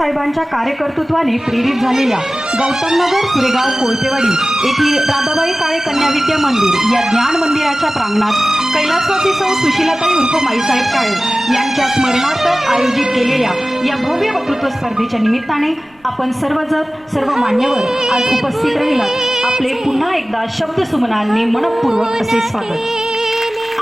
साहेबांच्या कार्यकर्तृत्वाने प्रेरित झालेल्या गौतमनगर सुरेगाव कोळपेवाडी येथील राधाबाई काळे कन्या विद्या मंदिर या ज्ञान मंदिराच्या प्रांगणात कैलासवासी सौ सुशीलाताई उर्फ माईसाहेब काळे यांच्या स्मरणार्थ आयोजित केलेल्या या भव्य वक्तृत्व स्पर्धेच्या निमित्ताने आपण सर्वजण सर्व मान्यवर आज उपस्थित राहिलात. आपले पुन्हा एकदा शब्द सुमनांनी मनपूर्वक असे स्वागत.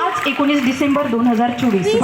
आज एकोणीस डिसेंबर दोन हजार चोवीस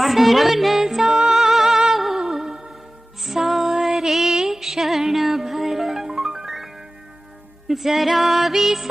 जरा विसायावरणावर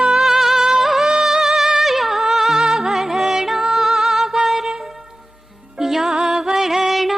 यावरणावर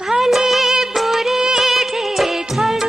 भले बुरे दे वर्णा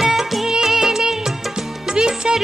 न भे पूरे न विसर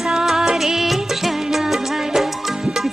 सारे क्षणभर।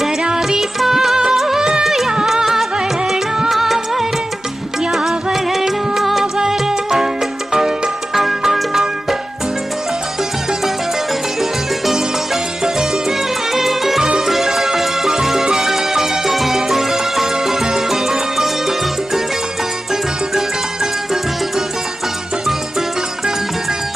जरा विसा